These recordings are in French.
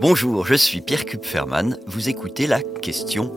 Bonjour, je suis Pierre Kupferman. Vous écoutez la question.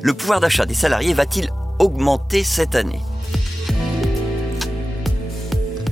Le pouvoir d'achat des salariés va-t-il augmenter cette année?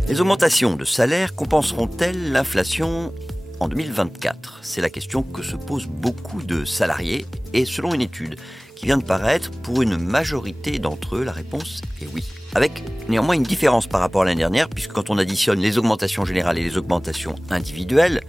Les augmentations de salaire compenseront-elles l'inflation en 2024 C'est la question que se posent beaucoup de salariés et selon une étude qui vient de paraître, pour une majorité d'entre eux, la réponse est oui. Avec néanmoins une différence par rapport à l'année dernière, puisque quand on additionne les augmentations générales et les augmentations individuelles,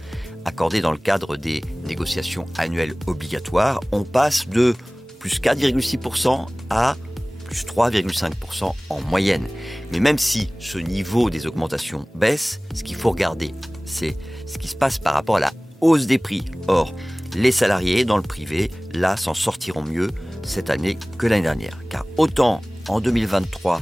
accordées dans le cadre des négociations annuelles obligatoires, on passe de plus 4,6% à plus 3,5% en moyenne. Mais même si ce niveau des augmentations baisse, ce qu'il faut regarder, c'est ce qui se passe par rapport à la hausse des prix. Or, les salariés dans le privé, là, s'en sortiront mieux cette année que l'année dernière. Car autant en 2023,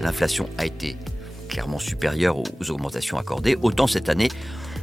l'inflation a été clairement supérieure aux augmentations accordées, autant cette année,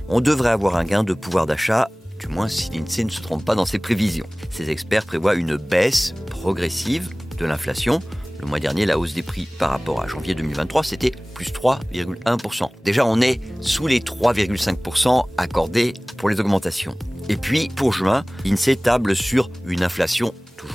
on devrait avoir un gain de pouvoir d'achat, du moins si l'INSEE ne se trompe pas dans ses prévisions. Ces experts prévoient une baisse progressive de l'inflation. Le mois dernier, la hausse des prix par rapport à janvier 2023, c'était plus 3,1%. Déjà, on est sous les 3,5% accordés pour les augmentations. Et puis, pour juin, l'INSEE table sur une inflation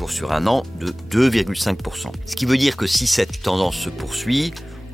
sur un an, de 2,5%. Ce qui veut dire que si cette tendance se poursuit,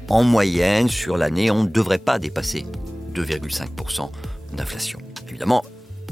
en moyenne, sur l'année, on ne devrait pas dépasser 2,5% d'inflation. Évidemment,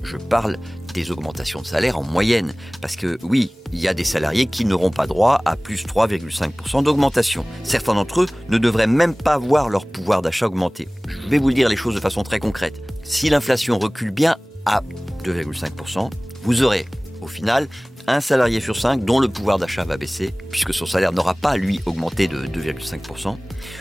je parle des augmentations de salaire en moyenne, parce que oui, il y a des salariés qui n'auront pas droit à plus 3,5% d'augmentation. Certains d'entre eux ne devraient même pas voir leur pouvoir d'achat augmenter. Je vais vous dire les choses de façon très concrète. Si l'inflation recule bien à 2,5%, vous aurez au final un salarié sur cinq dont le pouvoir d'achat va baisser, puisque son salaire n'aura pas, lui, augmenté de 2,5%.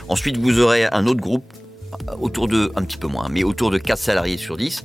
Ensuite, vous aurez un autre groupe, autour de, un petit peu moins, mais autour de 4 salariés sur 10,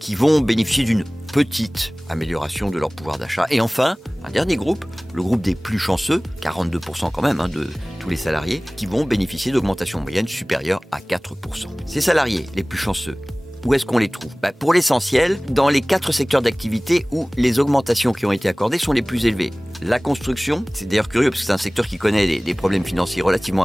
qui vont bénéficier d'une petite amélioration de leur pouvoir d'achat. Et enfin, un dernier groupe, le groupe des plus chanceux, 42% quand même hein, de tous les salariés, qui vont bénéficier d'augmentations moyennes supérieures à 4%. Ces salariés les plus chanceux, où est-ce qu'on les trouve bah, Pour l'essentiel, dans les quatre secteurs d'activité où les augmentations qui ont été accordées sont les plus élevées. La construction, c'est d'ailleurs curieux parce que c'est un secteur qui connaît des, problèmes financiers relativement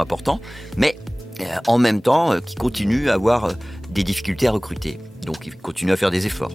importants, mais euh, en même temps euh, qui continue à avoir euh, des difficultés à recruter. Donc il continue à faire des efforts.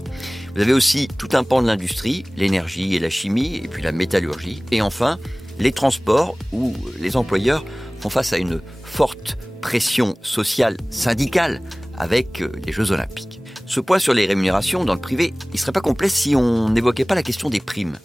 Vous avez aussi tout un pan de l'industrie, l'énergie et la chimie, et puis la métallurgie. Et enfin, les transports, où les employeurs font face à une forte pression sociale syndicale avec les Jeux Olympiques. Ce point sur les rémunérations dans le privé, il ne serait pas complet si on n'évoquait pas la question des primes.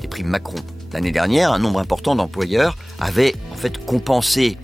Les primes Macron. L'année dernière, un nombre important d'employeurs avaient en fait compensé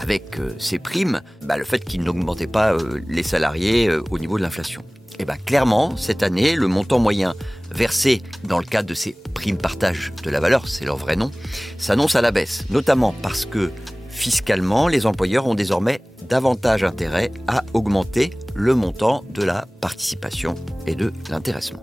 avec euh, ces primes bah, le fait qu'ils n'augmentaient pas euh, les salariés au niveau de l'inflation. Et bien clairement, cette année, le montant moyen versé dans le cadre de ces primes partage de la valeur, c'est leur vrai nom, s'annonce à la baisse, notamment parce que Fiscalement, les employeurs ont désormais davantage intérêt à augmenter le montant de la participation et de l'intéressement.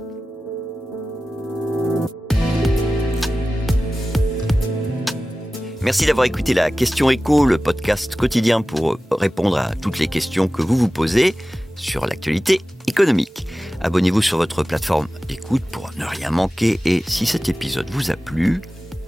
Merci d'avoir écouté la question écho, le podcast quotidien pour répondre à toutes les questions que vous vous posez sur l'actualité économique. Abonnez-vous sur votre plateforme d'écoute pour ne rien manquer et si cet épisode vous a plu,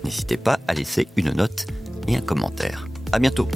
n'hésitez pas à laisser une note et un commentaire. À bientôt.